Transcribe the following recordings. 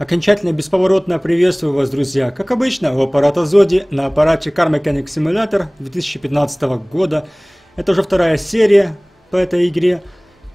Окончательно бесповоротно приветствую вас, друзья. Как обычно, у аппарата Зоди на аппарате Car Mechanic Simulator 2015 года. Это уже вторая серия по этой игре.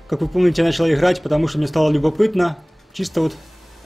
Как вы помните, я начал играть, потому что мне стало любопытно чисто вот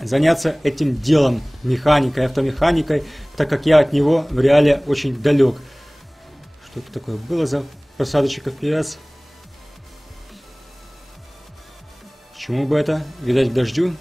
заняться этим делом, механикой, автомеханикой, так как я от него в реале очень далек. Что это такое было за посадочек FPS? Чему бы это? Видать дождю?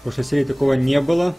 В прошлой серии такого не было.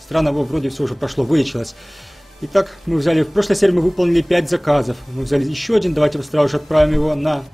Странно, его вроде все уже прошло, вылечилось. Итак, мы взяли... В прошлой серии мы выполнили 5 заказов. Мы взяли еще один. Давайте сразу же отправим его на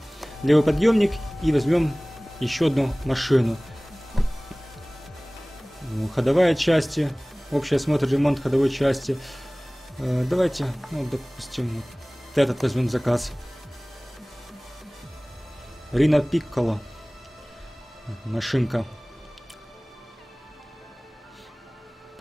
левый подъемник и возьмем еще одну машину. Ну, ходовая части. Общий осмотр, ремонт ходовой части. Э, давайте, ну, допустим, вот этот возьмем заказ. Рина Пикколо. Машинка.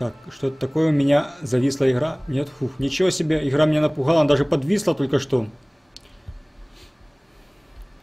Так, что-то такое у меня зависла игра. Нет, фух, ничего себе, игра меня напугала, она даже подвисла только что.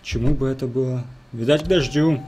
Чему бы это было? Видать, к дождю.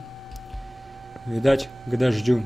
Видать, к дождю.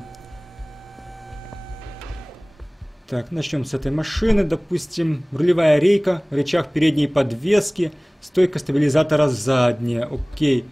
Так, начнем с этой машины. Допустим, рулевая рейка, рычаг передней подвески, стойка стабилизатора задняя. Окей.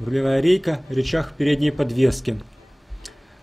Рулевая рейка, рычаг передней подвески.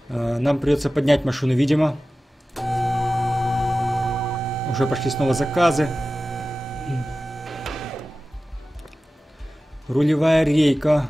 Э, нам придется поднять машину, видимо. Уже пошли снова заказы. Рулевая рейка.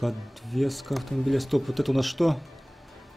Подвеска автомобиля. Стоп, вот это у нас что?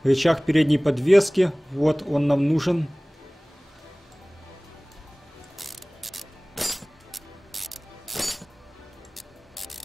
Рычаг передней подвески. Вот он нам нужен.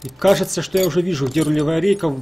И кажется, что я уже вижу, где рулевая рейка.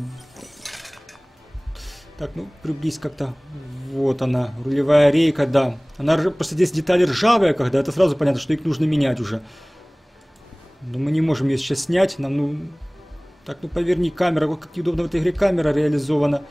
Так, ну, приблизь как-то. Вот она, рулевая рейка, да. Она просто здесь детали ржавые, когда это сразу понятно, что их нужно менять уже. Но мы не можем ее сейчас снять. Нам, ну... Так, ну, поверни камера. Вот как удобно в этой игре камера реализована.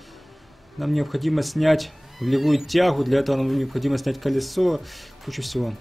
Нам необходимо снять рулевую тягу. Для этого нам необходимо снять колесо. Кучу всего.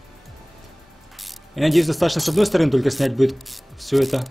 Я надеюсь, достаточно с одной стороны только снять будет все это.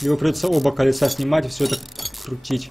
Либо придется оба колеса снимать и все это крутить.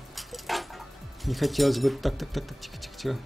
Не хотелось бы... Так, так, так, так, тихо, тихо, тихо.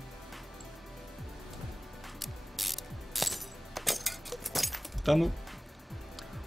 Да ну...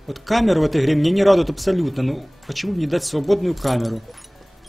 Вот камеру в этой игре мне не радует абсолютно. Ну, почему бы не дать свободную камеру?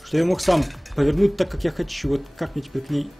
Что я мог сам повернуть так, как я хочу. Вот как мне теперь к ней...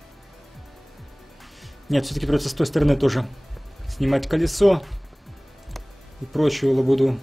Нет, все-таки придется с той стороны тоже снимать колесо и прочую лабуду.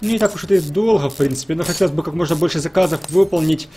Ну, не так уж это и долго, в принципе, но хотелось бы как можно больше заказов выполнить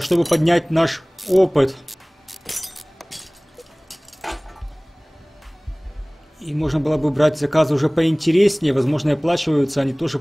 чтобы поднять наш опыт. И можно было бы брать заказы уже поинтереснее, возможно, и оплачиваются они тоже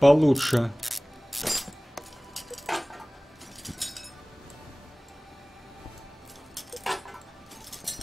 получше.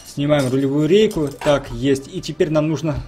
Снимаем рулевую рейку. Так, есть. И теперь нам нужно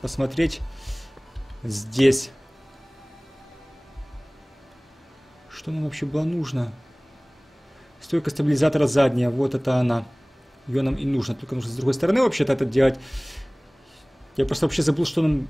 посмотреть здесь. Что нам вообще было нужно? Стойка стабилизатора задняя. Вот это она. Ее нам и нужно. Только нужно с другой стороны вообще-то это делать. Я просто вообще забыл, что нам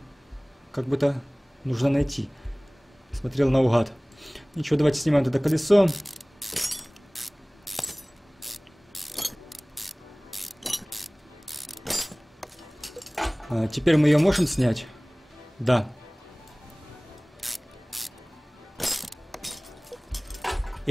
как бы-то нужно найти. Смотрел наугад. Ничего, давайте снимаем тогда колесо. А, теперь мы ее можем снять? Да.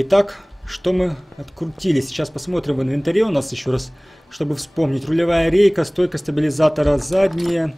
Итак, что мы открутили? Сейчас посмотрим в инвентаре у нас еще раз, чтобы вспомнить. Рулевая рейка, стойка стабилизатора задняя,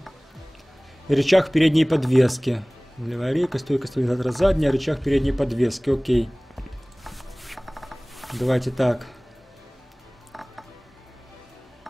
рычаг передней подвески. Рулевая рейка, стойка стабилизатора задняя, рычаг передней подвески. Окей. Давайте так.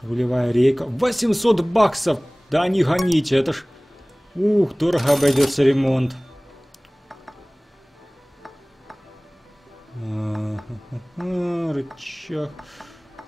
Рулевая рейка. 800 баксов! Да не гоните, это ж... Ух, дорого обойдется ремонт. Рычаг.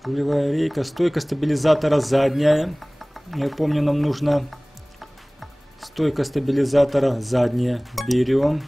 Рулевая рейка. Стойка стабилизатора задняя. Я помню, нам нужно стойка стабилизатора задняя. Берем.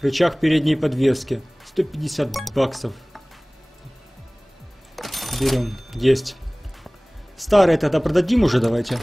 Рычаг передней подвески. 150 баксов. Берем. Есть. Старые тогда продадим уже, давайте.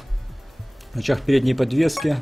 Рычаг передней подвески.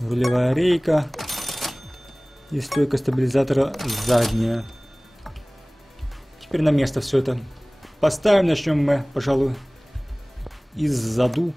Рулевая рейка. И стойка стабилизатора задняя. Теперь на место все это поставим. Начнем мы, пожалуй, из заду.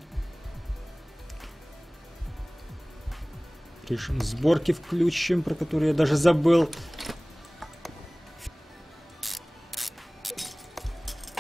Режим сборки включим, про который я даже забыл.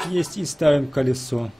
Есть и ставим колесо.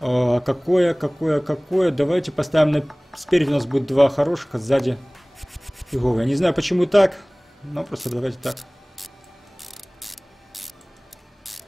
А, какое, какое, какое? Давайте поставим на... Спереди у нас будет два хороших, а сзади фиговые. Я не знаю, почему так, но просто давайте так.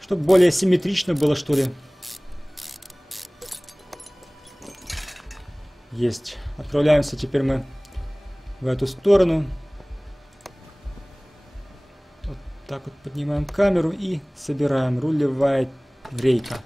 Чтобы более симметрично было, что ли. Есть. Отправляемся теперь мы в эту сторону. Вот так вот поднимаем камеру и собираем рулевая рейка.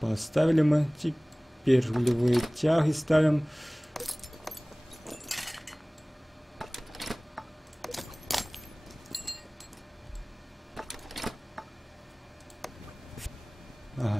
Поставили мы. Теперь рулевые тяги ставим.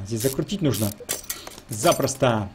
Здесь закрутить нужно. Запросто.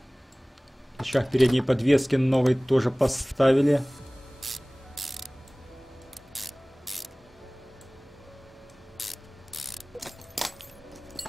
Рычаг передней подвески новый тоже поставили.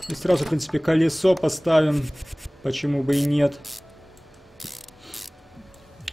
И сразу, в принципе, колесо поставим. Почему бы и нет.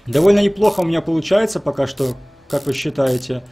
Довольно неплохо у меня получается пока что, как вы считаете.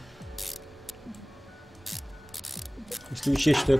Если учесть, что я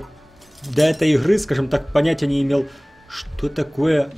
до этой игры, скажем так, понятия не имел, что такое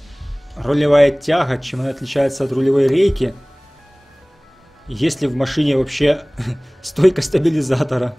рулевая тяга, чем она отличается от рулевой рейки. Есть ли в машине вообще стойка стабилизатора?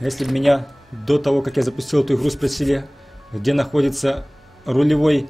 Если бы меня до того, как я запустил эту игру, спросили, где находится рулевой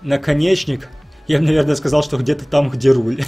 наконечник, я бы, наверное, сказал, что где-то там, где руль.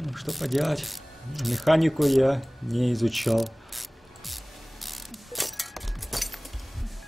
Ну, что поделать. Механику я не изучал.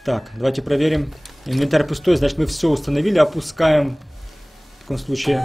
Так, давайте проверим. Инвентарь пустой, значит мы все установили. Опускаем, в таком случае,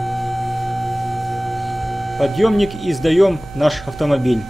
подъемник и сдаем наш автомобиль.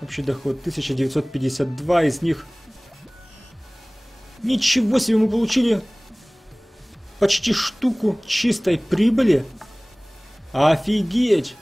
Общий доход 1952, из них... Ничего себе, мы получили почти штуку чистой прибыли. Офигеть!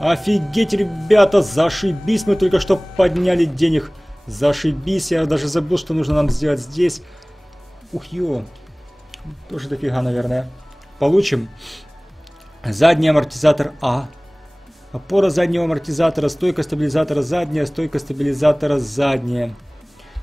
Офигеть, ребята, зашибись, мы только что подняли денег. Зашибись, я даже забыл, что нужно нам сделать здесь. Ух, ё. Тоже дофига, наверное. Получим. Задний амортизатор А. Опора заднего амортизатора, стойка стабилизатора задняя, стойка стабилизатора задняя.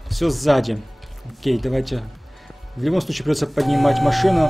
Все сзади. Окей, давайте. В любом случае придется поднимать машину.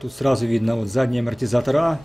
Тут сразу видно вот задний амортизатор А.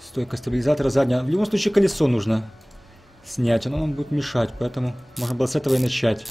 Стойка стабилизатора задняя. В любом случае колесо нужно снять, оно нам будет мешать, поэтому можно было с этого и начать.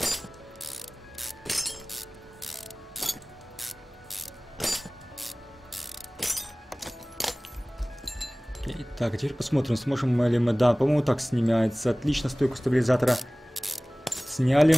Так, а теперь посмотрим, сможем мы ли мы... Да, по-моему, так снимается. Отлично, стойку стабилизатора сняли.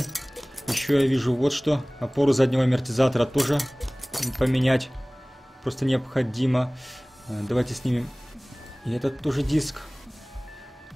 Еще я вижу вот что. Опору заднего амортизатора тоже поменять просто необходимо. Э, давайте снимем и этот тоже диск.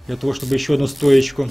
Для того, чтобы еще одну стоечку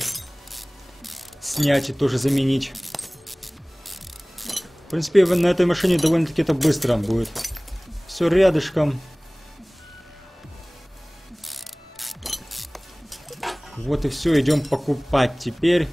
снять и тоже заменить. В принципе, на этой машине довольно-таки это быстро будет. Все рядышком. Вот и все, идем покупать теперь.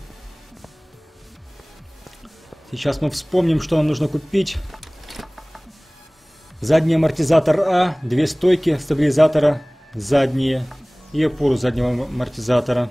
Сейчас мы вспомним, что нам нужно купить. Задний амортизатор А, две стойки стабилизатора задние и опору заднего амортизатора.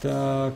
Так.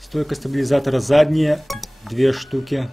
Стойка стабилизатора задняя. Две штуки.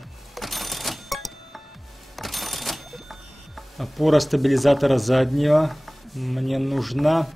Опора стабилизатора заднего. Мне нужна.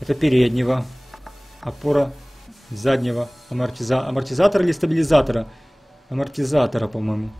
Это переднего. Опора заднего амортиза... амортизатора или стабилизатора? Амортизатора, по-моему.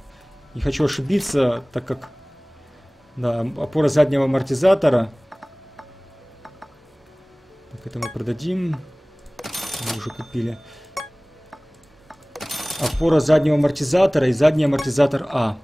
Не хочу ошибиться, так как да, опора заднего амортизатора. Так, это мы продадим. Мы уже купили. Опора заднего амортизатора и задний амортизатор А.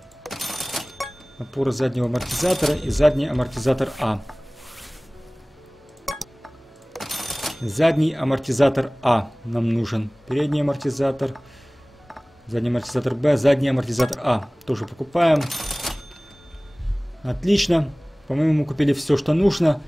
Опора заднего амортизатора и задний амортизатор А. Задний амортизатор А нам нужен. Передний амортизатор. Задний амортизатор Б. Задний амортизатор А. Тоже покупаем. Отлично. По-моему, мы купили все, что нужно.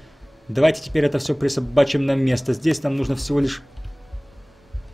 Давайте теперь это все присобачим на место. Здесь нам нужно всего лишь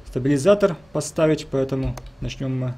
стабилизатор поставить, поэтому начнем мы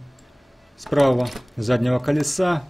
с правого заднего колеса.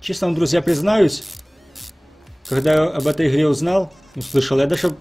Честно друзья, признаюсь, когда я об этой игре узнал, услышал, я даже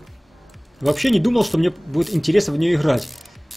вообще не думал, что мне будет интересно в нее играть.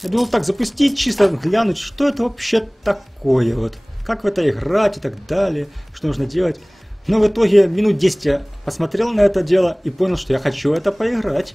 Я думал так, запустить, чисто глянуть, что это вообще такое, вот, как в это играть и так далее, что нужно делать. Но в итоге минут 10 я посмотрел на это дело и понял, что я хочу это поиграть.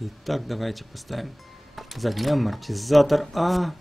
Итак, давайте поставим задний амортизатор А.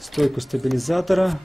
Стойку стабилизатора.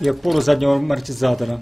И опору заднего амортизатора.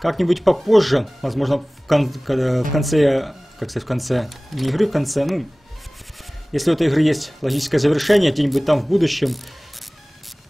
Как-нибудь попозже, возможно, в, кон в конце, как сказать, в конце, не игры, в конце, ну, если у этой игры есть логическое завершение, где-нибудь там в будущем,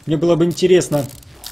мне было бы интересно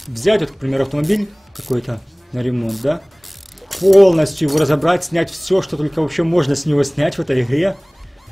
взять, вот, к примеру, автомобиль какой-то на ремонт, да, полностью его разобрать, снять все, что только вообще можно с него снять в этой игре,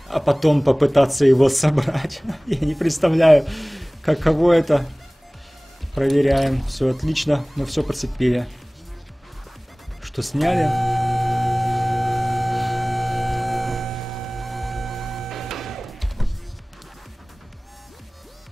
а потом попытаться его собрать. Я не представляю, каково это. Проверяем. Все отлично. Мы все подцепили что сняли.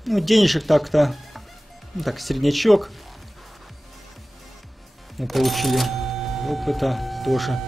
Ну, денежек так-то, ну, так, среднячок. Мы получили опыта тоже.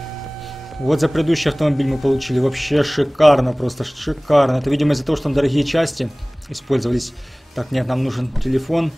Вот за предыдущий автомобиль мы получили вообще шикарно, просто шикарно. Это, видимо, из-за того, что там дорогие части использовались. Так, нет, нам нужен телефон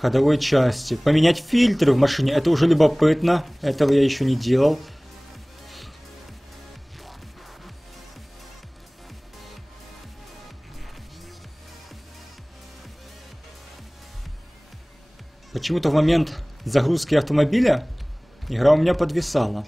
ходовой части. Поменять фильтры в машине, это уже любопытно. Этого я еще не делал. Почему-то в момент загрузки автомобиля игра у меня подвисала.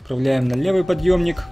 Отправляем на левый подъемник.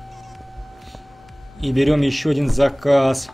И берем еще один заказ.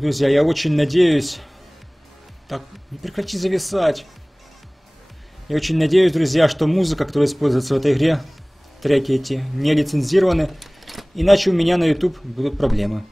Ох, друзья, я очень надеюсь... Так, не прекрати зависать. Я очень надеюсь, друзья, что музыка, которая используется в этой игре, треки эти, не лицензированы. Иначе у меня на YouTube будут проблемы.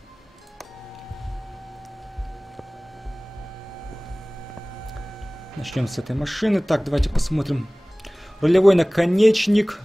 Начнем с этой машины. Так, давайте посмотрим. Рулевой наконечник.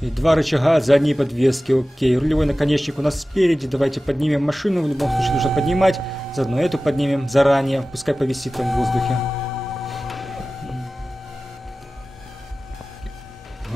И два рычага задней подвески, окей. Рулевой наконечник у нас спереди. Давайте поднимем машину. В любом случае нужно поднимать. Заодно эту поднимем заранее. Пускай повисит там в воздухе.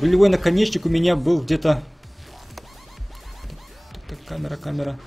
Рулевой наконечник у меня был где-то... камера, камера.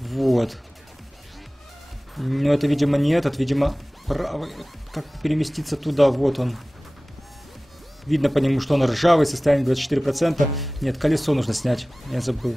Вот. Но это, видимо, не этот. Видимо, правый. Как переместиться туда? Вот он. Видно по нему, что он ржавый, состояние 24%. Нет, колесо нужно снять. Я забыл.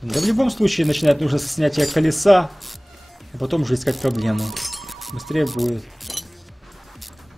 Да в любом случае начинать нужно со снятия колеса, а потом уже искать проблему. Быстрее будет.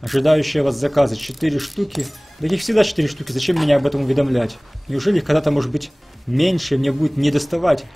Ожидающие вас заказы. 4 штуки. Да их всегда 4 штуки. Зачем меня об этом уведомлять? Неужели их когда-то может быть меньше, мне будет не доставать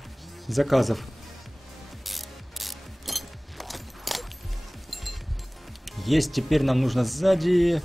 заказов? Есть, теперь нам нужно сзади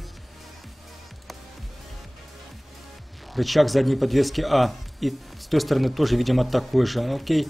Рычаг задней подвески А. И с той стороны тоже, видимо, такой же. Ну, окей.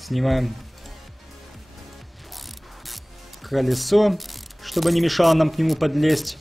Снимаем колесо, чтобы не мешало нам к нему подлезть.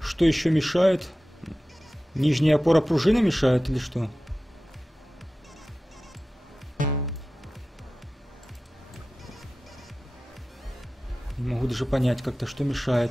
Что еще мешает? Нижняя опора пружины мешает или что? Даже понять как-то, что мешает.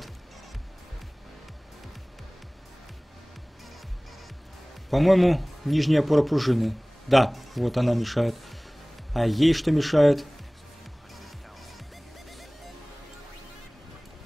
По-моему, нижняя опора пружины. Да, вот она мешает. А ей что мешает?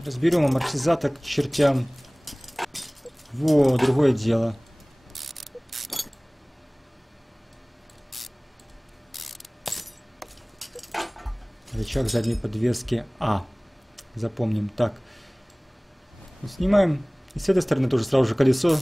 Разберем амортизатор к чертям. Во, другое дело. Рычаг задней подвески А. Запомним. Так. Снимаем. И с этой стороны тоже сразу же колесо.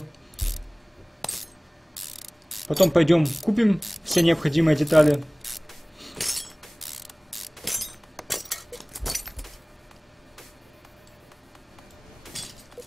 Потом пойдем купим все необходимые детали.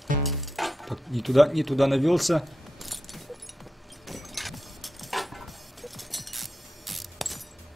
Так, не туда, не туда навелся.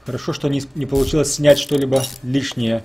Хорошо, что не, не получилось снять что-либо лишнее.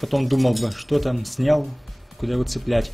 Потом думал бы, что там снял, куда его цеплять.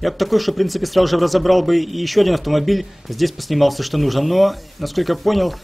Я бы такой, что в принципе сразу же разобрал бы и еще один автомобиль, здесь поснимался, что нужно. Но, насколько я понял,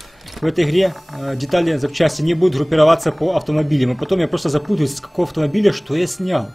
в этой игре э, детали, запчасти не будут группироваться по автомобилям. И потом я просто запутаюсь, с какого автомобиля что я снял.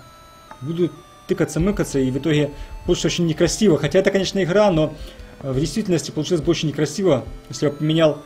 Буду тыкаться, мыкаться, и в итоге получится очень некрасиво. Хотя это, конечно, игра, но в действительности получилось бы очень некрасиво, если я поменял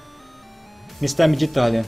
местами детали.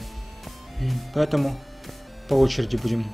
Поэтому по очереди будем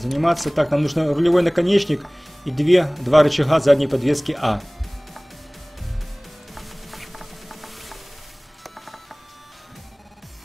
заниматься. Так, нам нужно рулевой наконечник и две, два рычага задней подвески А.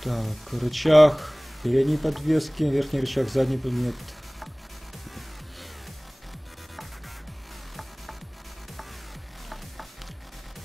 Так, рычаг передней подвески, верхний рычаг задней подвески.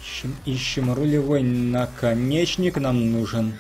Ищем, ищем рулевой наконечник, нам нужен.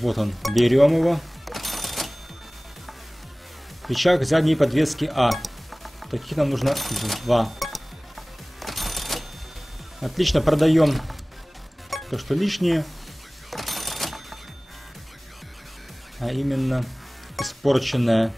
Вот он, берем его. Рычаг задней подвески А. Таких нам нужно два. Отлично, продаем то, что лишнее. А именно испорченное.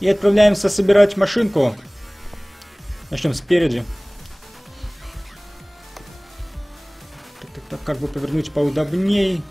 И отправляемся собирать машинку. Начнем спереди. Так, так, так, как бы повернуть поудобней.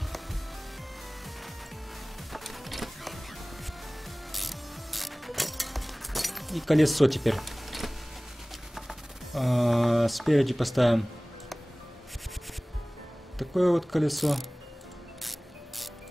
Колесо теперь. А, спереди поставим такое вот колесо.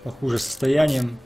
Похуже состоянием.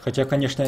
Хотя, конечно,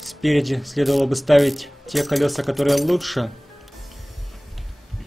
спереди следовало бы ставить те колеса, которые лучше.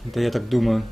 Да я так думаю.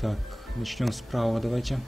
Так, начнем справа, давайте.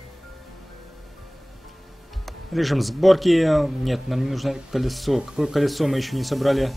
Режим сборки. Нет, нам не нужно колесо. Какое колесо мы еще не собрали?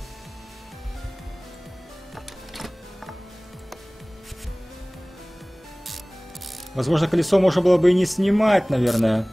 Возможно, колесо можно было бы и не снимать, наверное.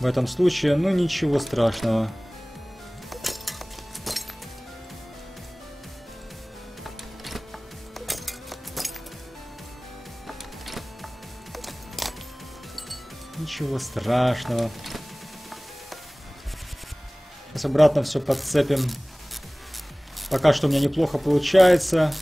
В этом случае, ну ничего страшного. Ничего страшного. Сейчас обратно все подцепим. Пока что у меня неплохо получается.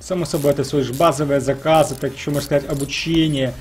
Само собой, это все лишь базовые заказы, так еще, можно сказать, обучение.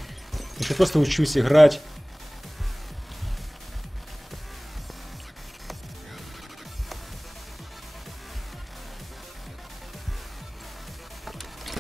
Я просто учусь играть.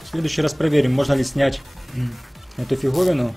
В следующий раз проверим, можно ли снять эту фиговину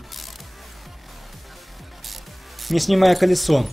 не снимая колесо.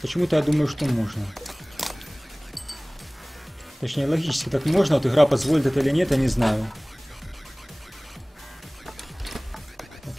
Почему-то я думаю, что можно. Точнее, логически так можно, вот игра позволит это или нет, я не знаю.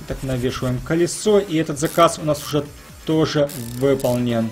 Так, навешиваем колесо, и этот заказ у нас уже тоже выполнен.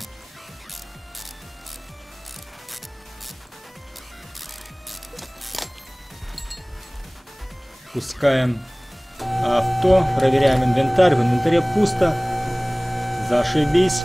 Пускаем авто, проверяем инвентарь, в инвентаре пусто, зашибись.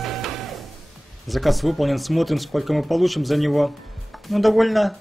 Заказ выполнен, смотрим, сколько мы получим за него. Ну, довольно,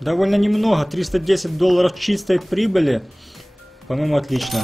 довольно немного, 310 долларов чистой прибыли. По-моему, отлично.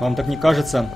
Вам так не кажется?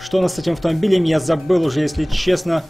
Что у нас с этим автомобилем, я забыл уже, если честно.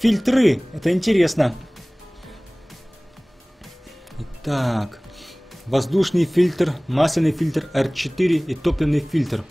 Фильтры, это интересно. Итак, воздушный фильтр, масляный фильтр R4 и топливный фильтр.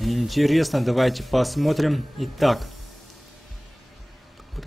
Интересно, давайте посмотрим. Итак.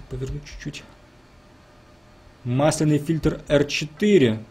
Поверну чуть-чуть. Масляный фильтр R4.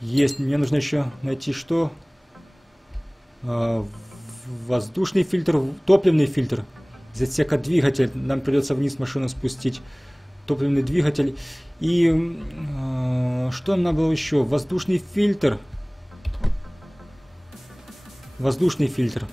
Есть. Мне нужно еще найти что? А, воздушный фильтр, топливный фильтр. Из отсека двигатель. Нам придется вниз машину спустить. Топливный двигатель. И э, что нам надо было еще? Воздушный фильтр. Воздушный фильтр.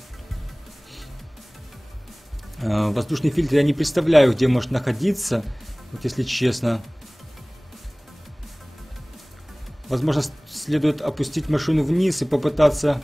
Э, воздушный фильтр я не представляю, где может находиться. Вот если честно. Возможно, следует опустить машину вниз и попытаться...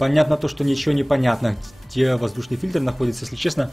Понятно то, что ничего не понятно, где воздушный фильтр находится. Если честно,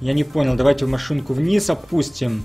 я не понял. Давайте машинку вниз опустим.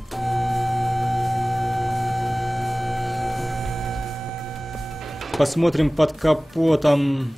Посмотрим под капотом.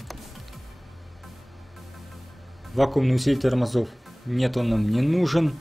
Вакуумный усилитель тормозов. Нет, он нам не нужен.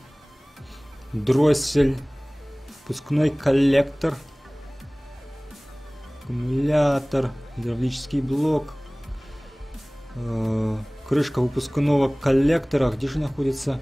Дроссель. Впускной коллектор. Аккумулятор. Гидравлический блок. Э, крышка выпускного коллектора. Где же находится?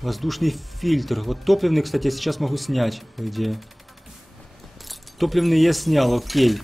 Воздушный фильтр. Вот топливный, кстати, я сейчас могу снять, по идее. Топливный я снял, окей.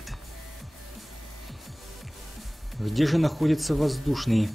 Где же находится воздушный?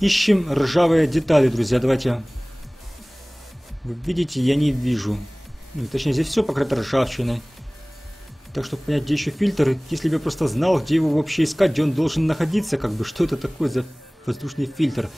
Ищем ржавые детали, друзья. Давайте. Вы видите, я не вижу. Ну, точнее, здесь все покрыто ржавчиной. Так, чтобы понять, где еще фильтр, если бы я просто знал, где его вообще искать, где он должен находиться, как бы, что это такое за воздушный фильтр.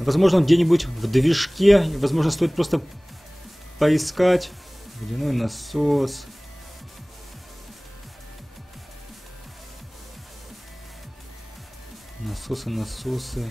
Возможно, он где-нибудь в движке, возможно, стоит просто поискать. Водяной насос. Насосы, насосы.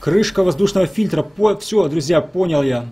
Крышка воздушного фильтра. По... Все, друзья, понял я.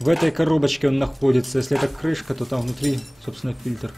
В этой коробочке он находится. Если это крышка, то там внутри, собственно, фильтр.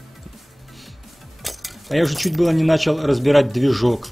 А я уже чуть было не начал разбирать движок.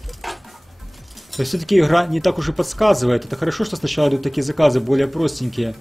То есть все-таки игра не так уж и подсказывает. Это хорошо, что сначала идут такие заказы более простенькие.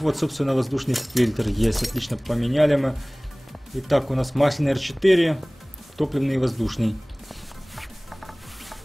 Вот, собственно, воздушный фильтр есть. Отлично, поменяли мы. Итак, у нас масляный R4, топливный и воздушный.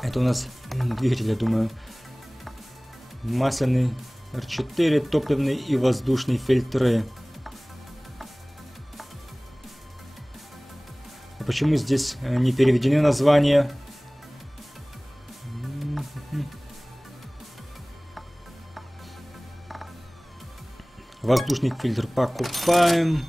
Это у нас двигатель, я думаю. Масляный R4, топливный и воздушный фильтры. А почему здесь э, не переведены названия? Воздушный фильтр покупаем.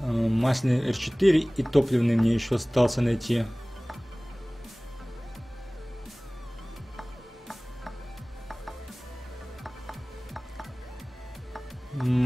Э, масляный R4 и топливный мне еще остался найти.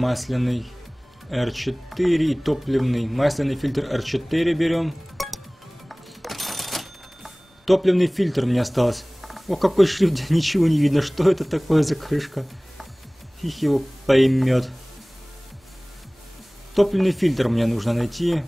Масляный R4 и топливный. Масляный фильтр R4 берем. Топливный фильтр мне осталось. О, какой шрифт, ничего не видно. Что это такое за крышка? Фиг его поймет. Топливный фильтр мне нужно найти.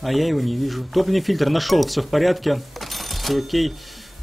А я его не вижу. Топливный фильтр нашел, все в порядке. Все окей.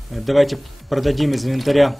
Давайте продадим из инвентаря.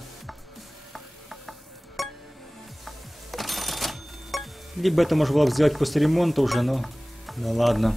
Либо это можно было бы сделать после ремонта уже, но... Ну ладно.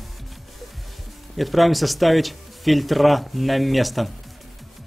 И отправимся ставить фильтра на место.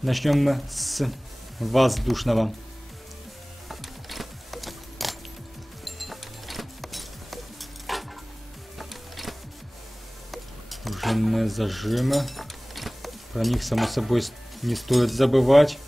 Начнем мы с воздушного. Пружинные зажимы. Про них, само собой, не стоит забывать.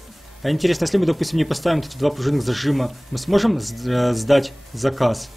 А интересно, если мы, допустим, не поставим эти два пружинных зажима, мы сможем э, сдать заказ?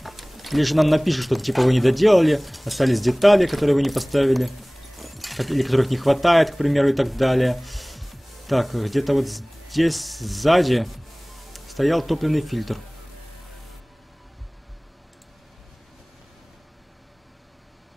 Или же нам напишут, что типа вы не доделали, остались детали, которые вы не поставили, или которых не хватает, к примеру, и так далее. Так, где-то вот Здесь сзади стоял топливный фильтр.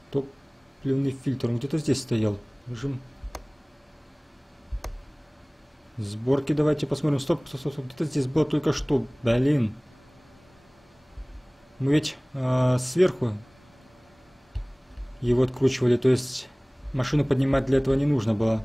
Топливный фильтр. Он где-то здесь стоял. Режим. Сборки давайте посмотрим. Стоп, стоп, стоп. Где-то здесь было только что. Блин. Мы ведь э, сверху его откручивали, то есть машину поднимать для этого не нужно было.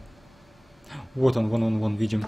Вот он, вон он, вон, видим.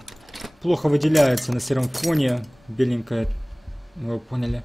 Плохо выделяется на сером фоне, беленькая, вы поняли.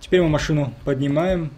Теперь мы машину поднимаем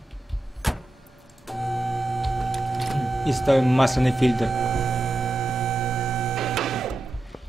и ставим масляный фильтр.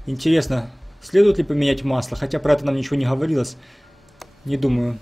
Интересно, следует ли поменять масло, хотя про это нам ничего не говорилось. Не думаю.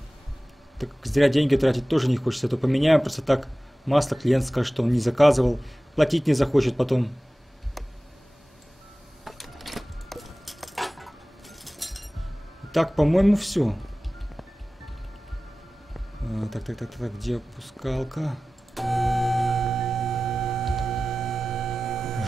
Так зря деньги тратить тоже не хочется, то поменяем просто так масло. Клиент скажет, что он не заказывал, платить не захочет потом. Так, по-моему, все. А, так, так, так, так, где опускалка?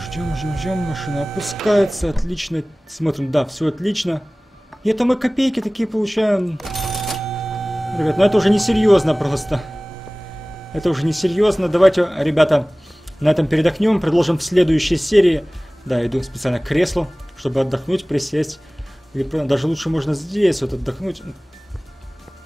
Ждем, ждем, ждем, машина опускается, отлично. Смотрим, да, все отлично. И это мы копейки такие получаем. Ребят, ну это уже несерьезно просто. Это уже несерьезно. Давайте, ребята, на этом передохнем. Продолжим в следующей серии. Да, иду специально к креслу, чтобы отдохнуть, присесть. Или даже лучше можно здесь вот отдохнуть.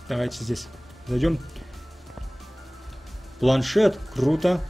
Давайте здесь зайдем. Планшет, круто.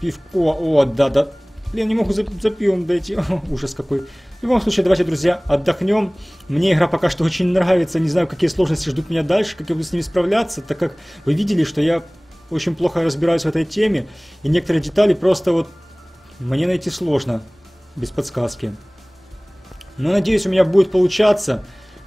Пивко, о, да, да. Блин, не могу за, за пивом дойти. Ужас какой. В любом случае, давайте, друзья, отдохнем. Мне игра пока что очень нравится. Не знаю, какие сложности ждут меня дальше, как я буду с ними справляться, так как вы видели, что я очень плохо разбираюсь в этой теме. И некоторые детали просто вот мне найти сложно без подсказки. Но надеюсь, у меня будет получаться.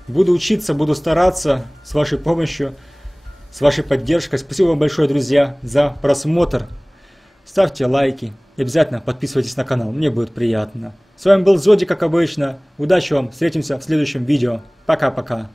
Буду учиться, буду стараться с вашей помощью, с вашей поддержкой. Спасибо вам большое, друзья, за просмотр. Ставьте лайки и обязательно подписывайтесь на канал, мне будет приятно. С вами был Зоди, как обычно. Удачи вам, встретимся в следующем видео. Пока-пока.